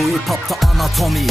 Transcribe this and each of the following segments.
Bu hip hopta anatomi.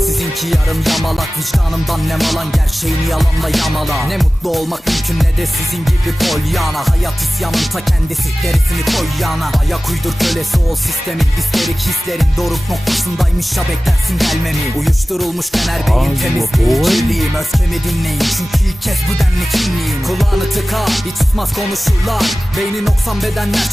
Sizinki yarım yamalak Vicdanımdan ne malan Gerçeğini yalanla yamala. Ne mutlu olmak mümkün ne de sizin gibi polyana. Hayat isyanın ta kendisi Derisini koy yana. Ayak uydur kölesi ol sistemin İsterik hislerin doruk noktasındaymış ya beklersin gelmemi. Uyuşturulmuşken her beyin Ağzı temiz boy. değil kirliyim Öfkemi dinleyin. Çünkü ilk kez bu denli kinliyim Kulağını tıka hiç tutmaz konuşurlar. Beynin oksan bedenler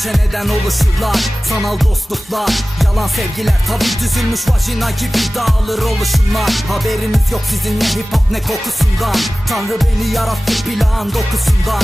çeneden oluşurlar? Sanal dostluklar yalan sevgiler Tabi düzülmüş vajina gibi dağılır oluşumlar. Haberiniz yok sizin ne hip hop ne kokusundan. Tanrı beni yarattı plağın dokusundan.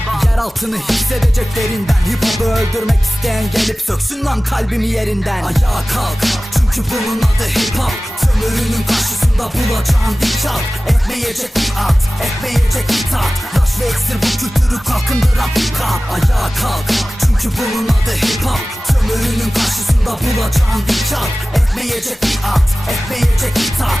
Yer altını hissedeceklerinden Hip hop'u öldürmek isteyen gelip söksün lan kalbimi yerinden. Ayağa kalk çünkü bunun adı hip hop. Sömürünün karşısında bulacağın dikkat Etmeyecek bir at, etmeyecek bir tat. Taş ve iksir bu kültürü kalkındıran bir kap Ayağa kalk çünkü bunun adı hip hop. Sömürünün karşısında bulacağın dikkat Etmeyecek bir at, etmeyecek bir tat.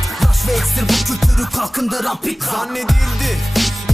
Taş ve iksir bu kültürü kalkındıran bir kap Zannedildi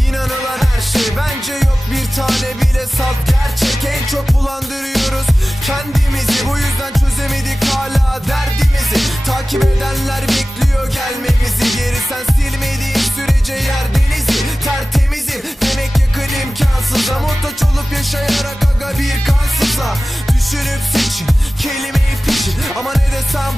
inanılan her şey. Bence yok bir tane bile saf gerçek. En çok bulandırıyoruz kendimizi. Bu yüzden çözemedik hala derdimizi. Takip edenler bekliyor gelmemizi. Geri sen silmediğin sürece yer denizi. Tertemizim demek yakın imkansız. Muhtaç olup yaşayarak bir kansıza Düşürüp seçin kelimeyi pişin Ama ne desem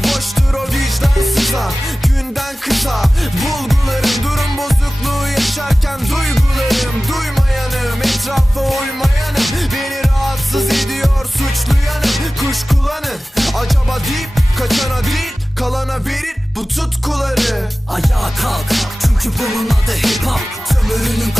boştur o vicdansıza. Günden kısa bulgularım Durum bozukluğu yaşarken duygularım Duymayanım etrafa uymayanım. Beni rahatsız ediyor suçlu yanım Kuşkulanın acaba deyip kaçana değil Kalana verir bu tutkuları. Ayağa kalk çünkü bunun adı hip hop. Sömürünün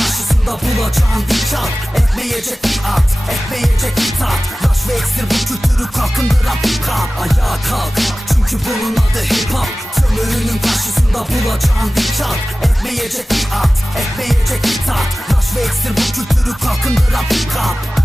karşısında bulacağın dikkat Etmeyecek bir at, etmeyecek bir tat. Taş ve iksir bu kültürü kalkındıran bir kap. Ayağa kalk çünkü bunun adı hip hop. Sömürünün karşısında bulacağın dikkat Etmeyecek bir at, etmeyecek bir tat. Taş ve iksir bu kültürü kalkındıran bir kap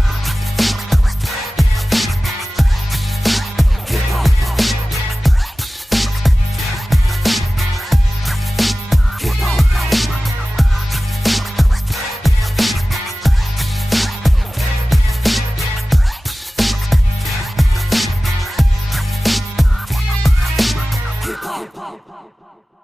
pow, pow, pow, pow.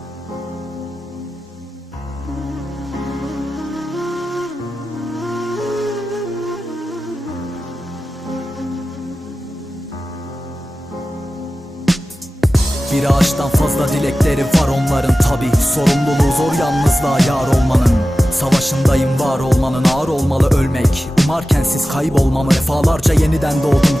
Bir ağaçtan fazla dilekleri var onların tabi Sorumluluğu zor yalnızlığa yar olmanın. Savaşındayım var olmanın ağır olmalı ölmek. Umarken siz kaybolmamı Defalarca yeniden doğdum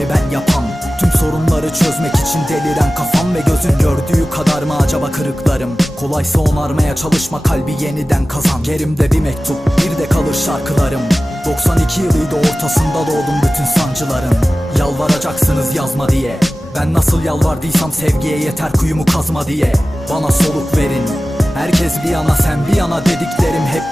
beni ben yapan Tüm sorunları çözmek için deliren kafam Ve gözün gördüğü kadar mı acaba kırıklarım? Kolaysa onarmaya çalışma kalbi yeniden kazan. Gerimde bir mektup bir de kalır şarkılarım. 92 yılıydı ortasında doğdum bütün sancıların Yalvaracaksınız yazma diye. Ben nasıl yalvardıysam sevgiye yeter kuyumu kazma diye. Bana soluk verin Herkes bir yana sen bir yana dediklerim hep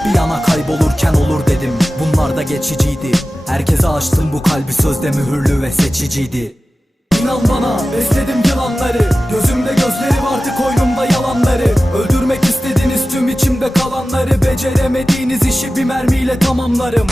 bir yana. Kaybolurken olur dedim Bunlar da geçiciydi. Herkese açtım bu kalbi sözde mühürlü ve seçiciydi. İnan bana besledim yılanları Gözümde gözleri vardı koynumda yalanları. Öldürmek istediğiniz tüm içimde kalanları. Beceremediğiniz işi bir mermiyle tamamlarım.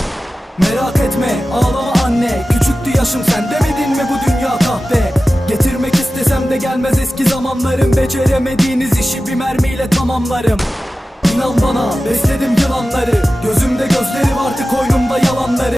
Merak etme ağlama anne yaşım sen demedin mi bu dünya kahpe Getirmek istesem de gelmez eski zamanlarım. Beceremediğiniz işi bir mermiyle tamamlarım. İnan bana besledim yılanları. Gözümde gözleri vardı koynumda yalanları